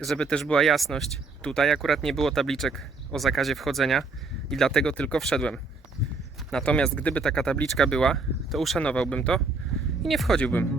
Żeby też była jasność, tutaj akurat nie było tabliczek o zakazie wchodzenia i dlatego tylko wszedłem. Natomiast gdyby taka tabliczka była, to uszanowałbym to i nie wchodziłbym.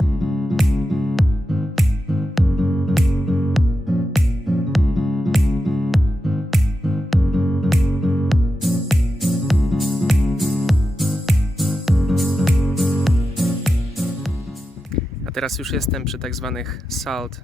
A teraz już jestem przy tak zwanych salt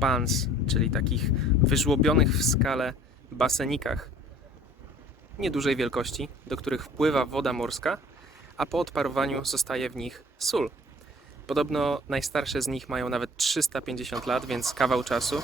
pans, czyli takich wyżłobionych w skale basenikach niedużej wielkości, do których wpływa woda morska, a po odparowaniu zostaje w nich sól. Podobno najstarsze z nich mają nawet 350 lat, więc kawał czasu,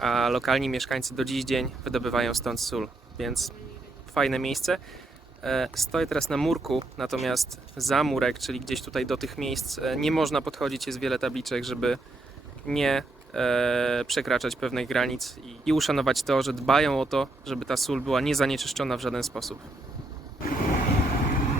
a lokalni mieszkańcy do dziś dzień wydobywają stąd sól, więc fajne miejsce. E, Stoję teraz na murku, natomiast za murek, czyli gdzieś tutaj do tych miejsc, e, nie można podchodzić, jest wiele tabliczek, żeby nie e, przekraczać pewnych granic i, i uszanować to, że dbają o to, żeby ta sól była niezanieczyszczona w żaden sposób.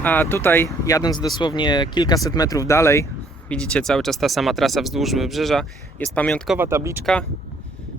A tutaj, jadąc dosłownie kilkaset metrów dalej, widzicie cały czas ta sama trasa wzdłuż wybrzeża, jest pamiątkowa tabliczka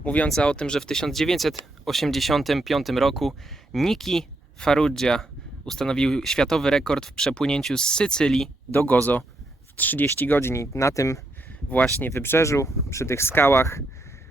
mówiąca o tym, że w 1985 roku Niki Farrugia ustanowił światowy rekord w przepłynięciu z Sycylii do Gozo w 30 godzin. Na tym właśnie wybrzeżu, przy tych skałach,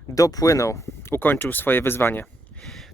dopłynął, ukończył swoje wyzwanie.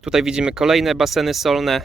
Tutaj widzimy kolejne baseny solne,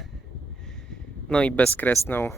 no i bezkresną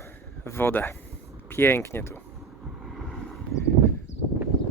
wodę. Pięknie tu.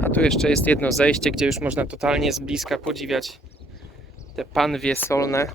A tu jeszcze jest jedno zejście, gdzie już można totalnie z bliska podziwiać te panwie solne.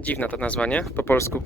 Dziwna ta nazwa, nie? Po polsku.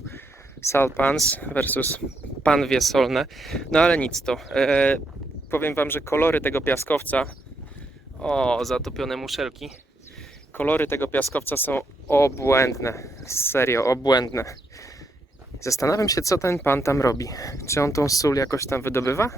Salt pans versus panwie solne. No ale nic to. E, powiem Wam, że kolory tego piaskowca. O, zatopione muszelki. Kolory tego piaskowca są obłędne. Serio, obłędne. Zastanawiam się, co ten pan tam robi. Czy on tą sól jakoś tam wydobywa?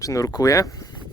Czy nurkuje?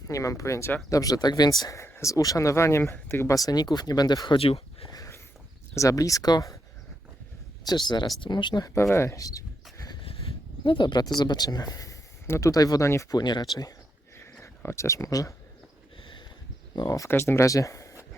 Nie mam pojęcia. Dobrze, tak więc z uszanowaniem tych baseników nie będę wchodził za blisko. Chociaż zaraz tu można chyba wejść. No dobra, to zobaczymy. No tutaj woda nie wpłynie raczej. Chociaż może. No, w każdym razie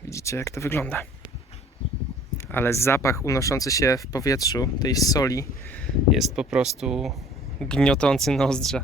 widzicie jak to wygląda. Ale zapach unoszący się w powietrzu tej soli jest po prostu gniotący nozdrza.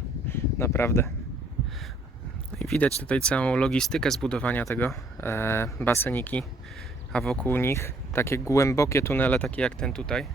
Naprawdę. No I widać tutaj całą logistykę zbudowania tego e, baseniki, a wokół nich takie głębokie tunele, takie jak ten tutaj,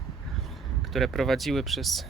które prowadziły przez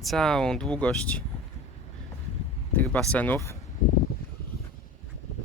całą długość tych basenów.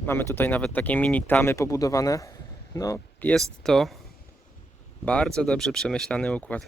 Mamy tutaj nawet takie mini tamy pobudowane. No, jest to bardzo dobrze przemyślany układ,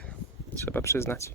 trzeba przyznać.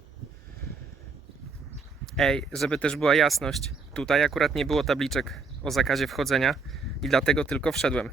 Ej, żeby też była jasność, tutaj akurat nie było tabliczek o zakazie wchodzenia i dlatego tylko wszedłem.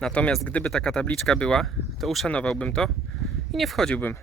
Natomiast gdyby taka tabliczka była, to uszanowałbym to i nie wchodziłbym.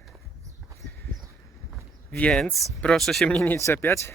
Więc proszę się mnie nie czepiać.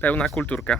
Pełna kulturka.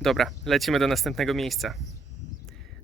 Dobra, lecimy do następnego miejsca.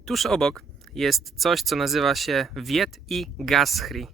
Tuż obok jest coś, co nazywa się Wiet i Gashri,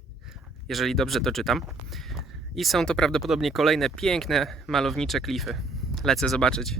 jeżeli dobrze to czytam. I są to prawdopodobnie kolejne piękne, malownicze klify. Lecę zobaczyć.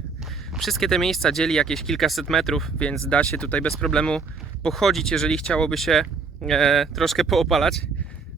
Wszystkie te miejsca dzieli jakieś kilkaset metrów, więc da się tutaj bez problemu pochodzić, jeżeli chciałoby się e, troszkę poopalać.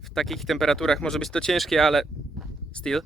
W takich temperaturach może być to ciężkie, ale still.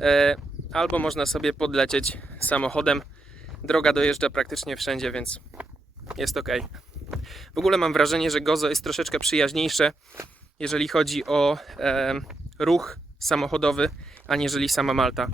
E, albo można sobie podlecieć samochodem. Droga dojeżdża praktycznie wszędzie, więc jest ok. W ogóle mam wrażenie, że Gozo jest troszeczkę przyjaźniejsze, jeżeli chodzi o e, ruch samochodowy, aniżeli sama Malta.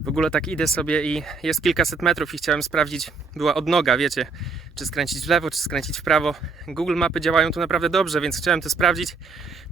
W ogóle tak idę sobie i jest kilkaset metrów i chciałem sprawdzić, była odnoga, wiecie, czy skręcić w lewo, czy skręcić w prawo. Google mapy działają tu naprawdę dobrze, więc chciałem to sprawdzić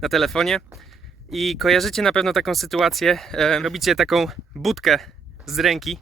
na telefonie. I kojarzycie na pewno taką sytuację, e, robicie taką budkę z ręki,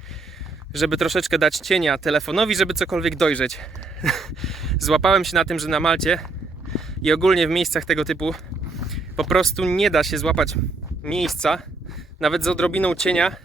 żeby troszeczkę dać cienia telefonowi, żeby cokolwiek dojrzeć. Złapałem się na tym, że na Malcie i ogólnie w miejscach tego typu po prostu nie da się złapać miejsca, nawet z odrobiną cienia,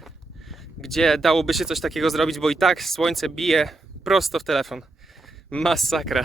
gdzie dałoby się coś takiego zrobić, bo i tak słońce bije prosto w telefon. Masakra.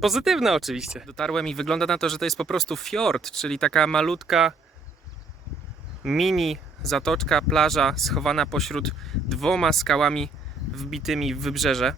Pozytywna oczywiście. Dotarłem i wygląda na to, że to jest po prostu fiord, czyli taka malutka mini zatoczka, plaża schowana pośród dwoma skałami wbitymi w wybrzeże.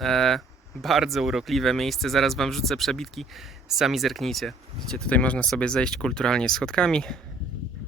E, Bardzo urokliwe miejsce, zaraz wam wrzucę przebitki, sami zerknijcie. Widzicie, tutaj można sobie zejść kulturalnie schodkami.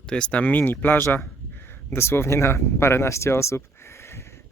Tu jest tam mini plaża, dosłownie na paręnaście osób,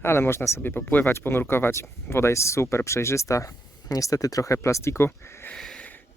ale można sobie popływać, ponurkować. Woda jest super przejrzysta, niestety trochę plastiku.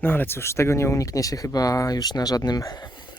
No ale cóż, tego nie uniknie się chyba już na żadnym,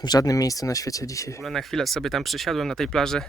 w żadnym miejscu na świecie dzisiaj. W ogóle na chwilę sobie tam przysiadłem na tej plaży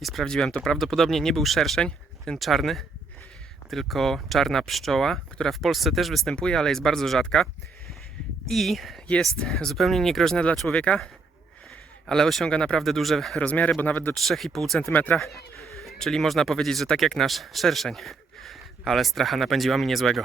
i sprawdziłem, to prawdopodobnie nie był szerszeń, ten czarny, tylko czarna pszczoła, która w Polsce też występuje, ale jest bardzo rzadka i jest zupełnie niegroźna dla człowieka, ale osiąga naprawdę duże rozmiary, bo nawet do 3,5 cm, czyli można powiedzieć, że tak jak nasz szerszeń. Ale stracha napędziła mi niezłego.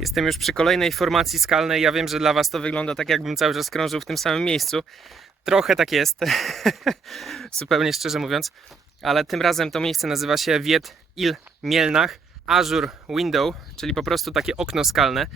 Jestem już przy kolejnej formacji skalnej. Ja wiem, że dla Was to wygląda tak, jakbym cały czas krążył w tym samym miejscu. Trochę tak jest, zupełnie szczerze mówiąc, ale tym razem to miejsce nazywa się Wiet Il Mielnach Azure Window, czyli po prostu takie okno skalne.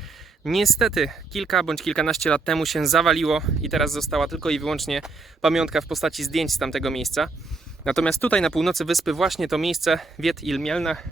Niestety kilka bądź kilkanaście lat temu się zawaliło i teraz została tylko i wyłącznie pamiątka w postaci zdjęć z tamtego miejsca. Natomiast tutaj na północy wyspy właśnie to miejsce Wiet Il Mielnach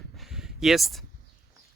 jest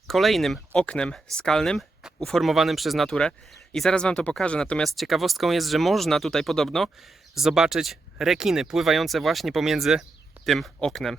kolejnym oknem skalnym uformowanym przez naturę i zaraz Wam to pokażę. Natomiast ciekawostką jest, że można tutaj podobno zobaczyć rekiny pływające właśnie pomiędzy tym oknem.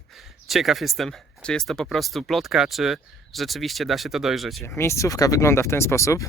Ciekaw jestem, czy jest to po prostu plotka, czy rzeczywiście da się to dojrzeć. Miejscówka wygląda w ten sposób.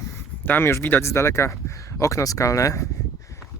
Tam już widać z daleka okno skalne.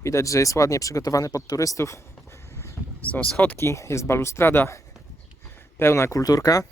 Widać, że jest ładnie przygotowane pod turystów. Są schodki, jest balustrada, pełna kulturka.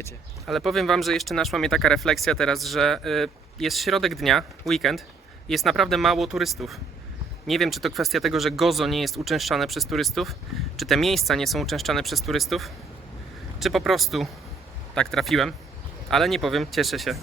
Ale powiem Wam, że jeszcze naszła mnie taka refleksja teraz, że y, jest środek dnia, weekend, jest naprawdę mało turystów. Nie wiem, czy to kwestia tego, że Gozo nie jest uczęszczane przez turystów, czy te miejsca nie są uczęszczane przez turystów, czy po prostu tak trafiłem, ale nie powiem, cieszę się.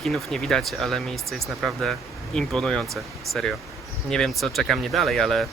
Rekinów nie widać, ale miejsce jest naprawdę imponujące. Serio. Nie wiem, co czeka mnie dalej, ale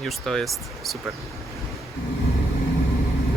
już to jest super.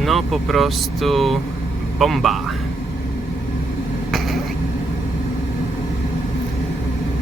No po prostu bomba.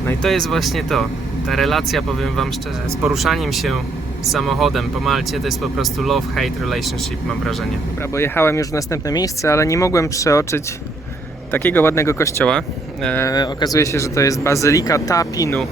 No i to jest właśnie to. Ta relacja, powiem Wam szczerze, z poruszaniem się samochodem po Malcie to jest po prostu love-hate relationship, mam wrażenie. Dobra, bo jechałem już w następne miejsce, ale nie mogłem przeoczyć takiego ładnego kościoła. E, okazuje się, że to jest Bazylika Tapinu.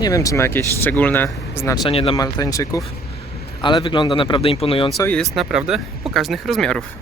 Nie wiem, czy ma jakieś szczególne znaczenie dla Maltańczyków, ale wygląda naprawdę imponująco i jest naprawdę pokaźnych rozmiarów.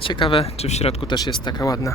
Ciekawe, czy w środku też jest taka ładna.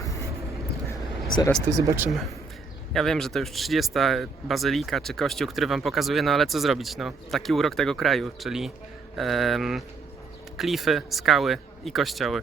Zaraz to zobaczymy. Ja wiem, że to już 30 bazylika czy kościół, który Wam pokazuję, no ale co zrobić? No, taki urok tego kraju, czyli em, klify, skały i kościoły.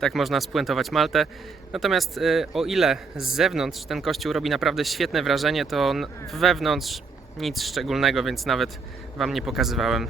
Tak można spuentować Maltę. Natomiast y, o ile z zewnątrz ten kościół robi naprawdę świetne wrażenie, to wewnątrz nic szczególnego, więc nawet Wam nie pokazywałem.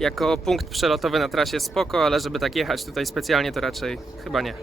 Jako punkt przelotowy na trasie spoko, ale żeby tak jechać tutaj specjalnie, to raczej chyba nie.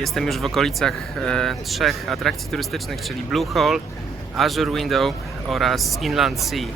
Jestem już w okolicach e, trzech atrakcji turystycznych, czyli Blue Hole, Azure Window oraz Inland Sea,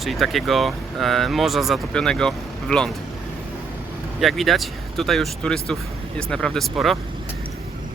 czyli takiego e, morza zatopionego w ląd. Jak widać, tutaj już turystów jest naprawdę sporo.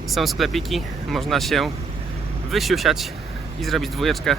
Są sklepiki, można się wysiusiać i zrobić dwójeczkę,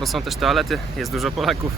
bo są też toalety, jest dużo Polaków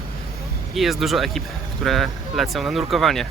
i jest dużo ekip, które lecą na nurkowanie.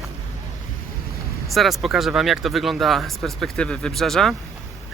Zaraz pokażę Wam, jak to wygląda z perspektywy wybrzeża.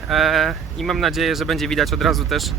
E, I mam nadzieję, że będzie widać od razu też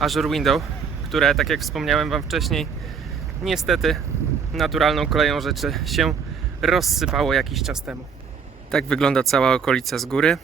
Azure Window, które, tak jak wspomniałem Wam wcześniej, niestety naturalną koleją rzeczy się rozsypało jakiś czas temu. Tak wygląda cała okolica z góry.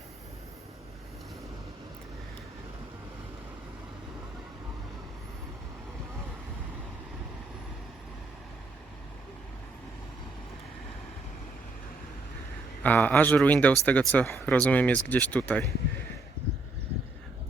A Azure Windows, z tego co rozumiem, jest gdzieś tutaj.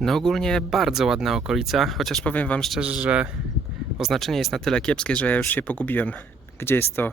No ogólnie bardzo ładna okolica, chociaż powiem Wam szczerze, że oznaczenie jest na tyle kiepskie, że ja już się pogubiłem, gdzie jest to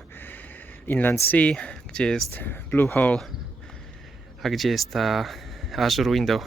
Inland Sea, gdzie jest Blue Hole, a gdzie jest ta Azure Window.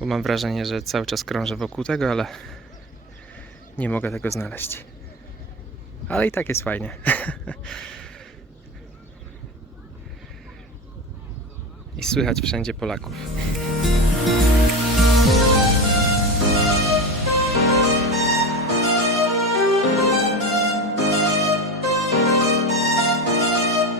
Bo mam wrażenie, że cały czas krążę wokół tego, ale nie mogę tego znaleźć. Ale i tak jest fajnie. I słychać wszędzie Polaków.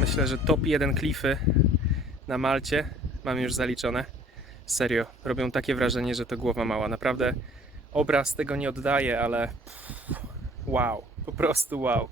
Myślę, że top 1 klify na Malcie mam już zaliczone. Serio, robią takie wrażenie, że to głowa mała. Naprawdę obraz tego nie oddaje, ale wow, po prostu wow.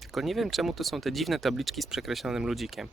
Tylko nie wiem, czemu tu są te dziwne tabliczki z przekreślonym ludzikiem.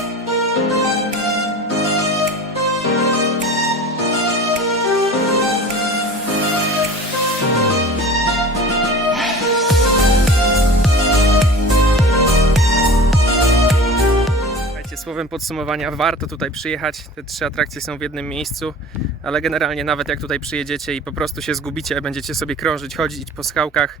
Słowem podsumowania, warto tutaj przyjechać. Te trzy atrakcje są w jednym miejscu, ale generalnie nawet jak tutaj przyjedziecie i po prostu się zgubicie, będziecie sobie krążyć, chodzić po skałkach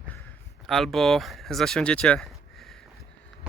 albo zasiądziecie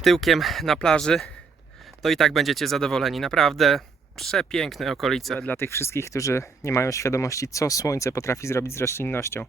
tyłkiem na plaży, to i tak będziecie zadowoleni. Naprawdę przepiękne okolice dla tych wszystkich, którzy nie mają świadomości, co słońce potrafi zrobić z roślinnością.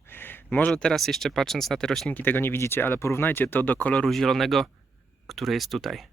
Może teraz jeszcze patrząc na te roślinki tego nie widzicie, ale porównajcie to do koloru zielonego, który jest tutaj.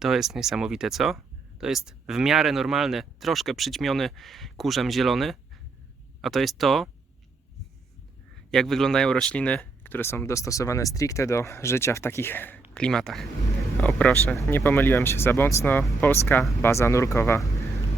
To jest niesamowite, co? To jest w miarę normalny, troszkę przyćmiony kurzem zielony, a to jest to, jak wyglądają rośliny, które są dostosowane stricte do życia w takich klimatach. O proszę, nie pomyliłem się za mocno. Polska baza nurkowa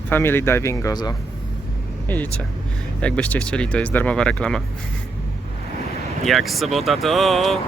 Family Diving Gozo. Widzicie, jakbyście chcieli, to jest darmowa reklama. Jak sobota to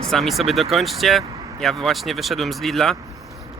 sami sobie dokończcie. Ja właśnie wyszedłem z Lidla.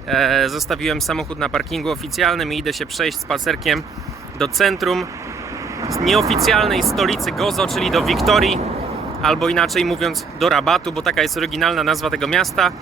E, zostawiłem samochód na parkingu oficjalnym i idę się przejść spacerkiem do centrum z nieoficjalnej stolicy Gozo, czyli do Wiktorii, albo inaczej mówiąc do Rabatu, bo taka jest oryginalna nazwa tego miasta.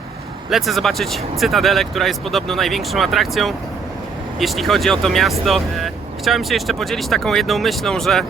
Lecę zobaczyć Cytadelę, która jest podobno największą atrakcją, jeśli chodzi o to miasto. E, chciałem się jeszcze podzielić taką jedną myślą, że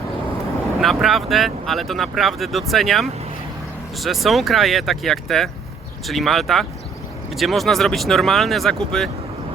naprawdę, ale to naprawdę doceniam, że są kraje takie jak te, czyli Malta, gdzie można zrobić normalne zakupy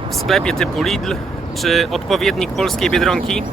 w sklepie typu Lidl czy odpowiednik polskiej biedronki,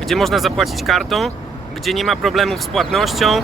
gdzie można zapłacić kartą, gdzie nie ma problemów z płatnością,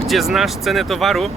gdzie znasz cenę towaru,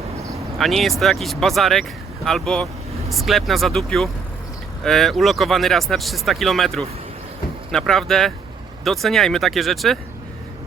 a nie jest to jakiś bazarek albo sklep na zadupiu e, ulokowany raz na 300 km. Naprawdę doceniajmy takie rzeczy,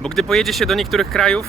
bo gdy pojedzie się do niektórych krajów,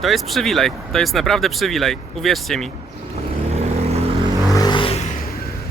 to jest przywilej. To jest naprawdę przywilej. Uwierzcie mi.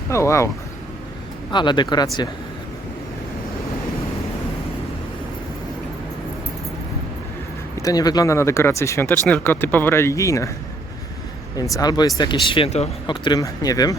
O wow. Ale dekoracje. I to nie wygląda na dekoracje świąteczne, tylko typowo religijne. Więc albo jest jakieś święto, o którym nie wiem,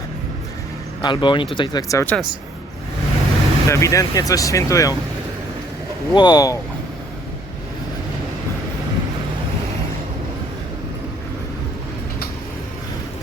albo oni tutaj tak cały czas. Ewidentnie coś świętują. Wow.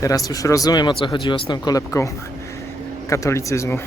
Teraz już rozumiem o co chodziło z tą kolebką katolicyzmu.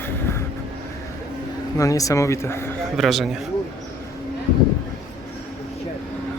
No niesamowite wrażenie.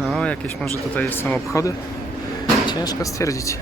O, jakieś może tutaj są obchody? Ciężko stwierdzić.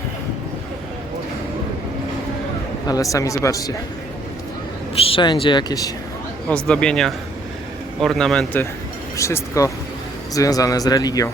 Ale sami zobaczcie. Wszędzie jakieś ozdobienia, ornamenty. Wszystko związane z religią.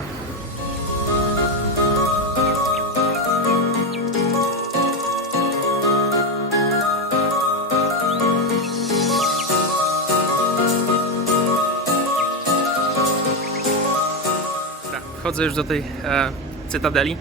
Dobra, wchodzę już do tej e, cytadeli.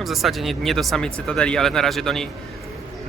W zasadzie nie, nie do samej cytadeli, ale na razie do niej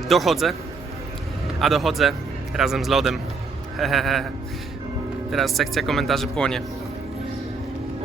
dochodzę. A dochodzę razem z lodem. Hehehe. Teraz sekcja komentarzy płonie.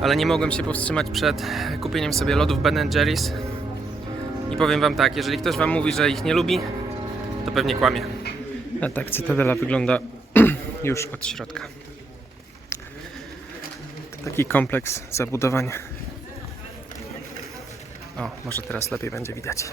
Ale nie mogłem się powstrzymać przed kupieniem sobie lodów Ben Jerry's. I powiem wam tak, jeżeli ktoś wam mówi, że ich nie lubi, to pewnie kłamie. A tak cytadela wygląda już od środka. Taki kompleks zabudowań. O, może teraz lepiej będzie widać.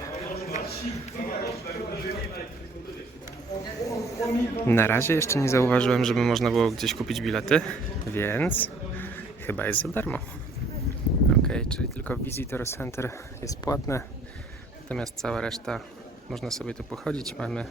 Na razie jeszcze nie zauważyłem, żeby można było gdzieś kupić bilety, więc chyba jest za darmo. Ok, czyli tylko Visitor Center jest płatne, natomiast cała reszta można sobie tu pochodzić. Mamy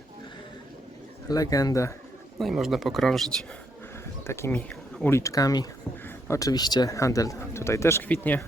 legendę, no i można pokrążyć takimi uliczkami. Oczywiście handel tutaj też kwitnie,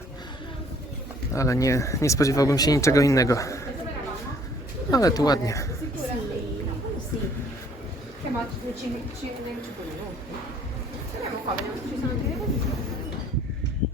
ale nie, nie spodziewałbym się niczego innego. Ale tu ładnie.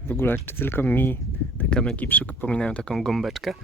W ogóle, czy tylko mi te kamyki przypominają taką gąbeczkę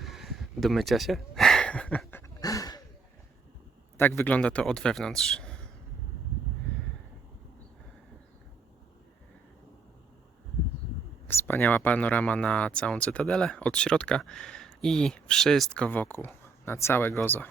do mycia się? tak wygląda to od wewnątrz. Wspaniała panorama na całą cytadelę od środka i wszystko wokół, na całe Gozo.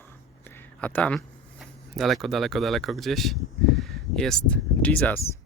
A tam, daleko, daleko, daleko gdzieś, jest Jesus.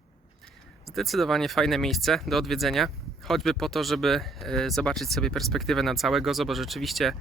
Zdecydowanie fajne miejsce do odwiedzenia, choćby po to, żeby e, zobaczyć sobie perspektywę na całe Gozo, bo rzeczywiście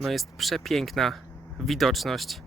no, jest przepiękna widoczność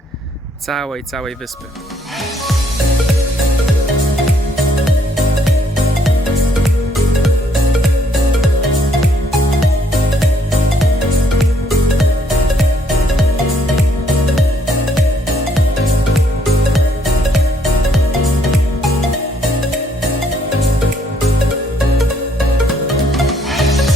całej, całej wyspy.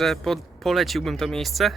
Że po, poleciłbym to miejsce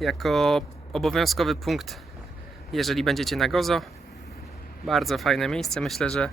jako obowiązkowy punkt, jeżeli będziecie na Gozo. Bardzo fajne miejsce. Myślę, że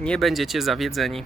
nie będziecie zawiedzeni.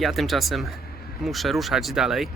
Ja tymczasem muszę ruszać dalej,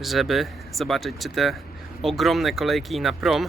żeby zobaczyć, czy te ogromne kolejki na prom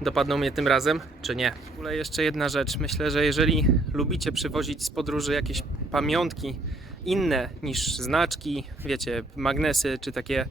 dopadną mnie tym razem, czy nie. W ogóle jeszcze jedna rzecz. Myślę, że jeżeli lubicie przywozić z podróży jakieś pamiątki inne niż znaczki, wiecie, magnesy czy takie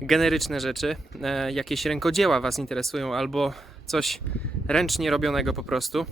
generyczne rzeczy, e, jakieś rękodzieła Was interesują albo coś ręcznie robionego po prostu,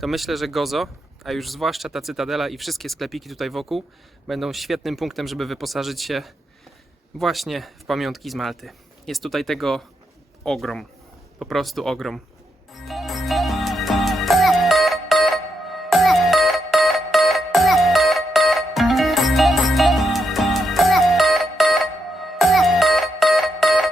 to myślę, że Gozo, a już zwłaszcza ta Cytadela i wszystkie sklepiki tutaj wokół będą świetnym punktem, żeby wyposażyć się właśnie w pamiątki z Malty. Jest tutaj tego ogrom. Po prostu ogrom.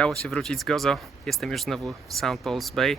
Udało się wrócić z Gozo. Jestem już znowu w St. Paul's Bay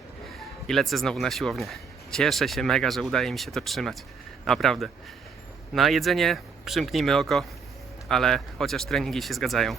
i lecę znowu na siłownię. Cieszę się mega, że udaje mi się to trzymać. Naprawdę. Na jedzenie przymknijmy oko, ale chociaż treningi się zgadzają.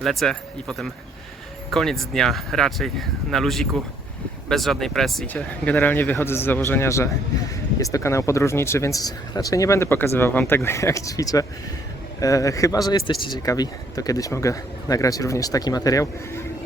Lecę i potem koniec dnia raczej na luziku, bez żadnej presji. Generalnie wychodzę z założenia, że jest to kanał podróżniczy, więc raczej nie będę pokazywał Wam tego, jak ćwiczę. E, chyba, że jesteście ciekawi, to kiedyś mogę nagrać również taki materiał,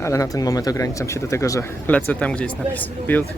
ale na ten moment ograniczam się do tego, że lecę tam, gdzie jest napis build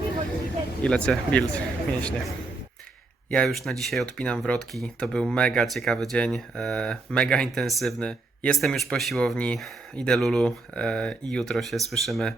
i lecę build mięśnie. Ja już na dzisiaj odpinam wrotki. To był mega ciekawy dzień, e, mega intensywny. Jestem już po siłowni, idę Lulu e, i jutro się słyszymy.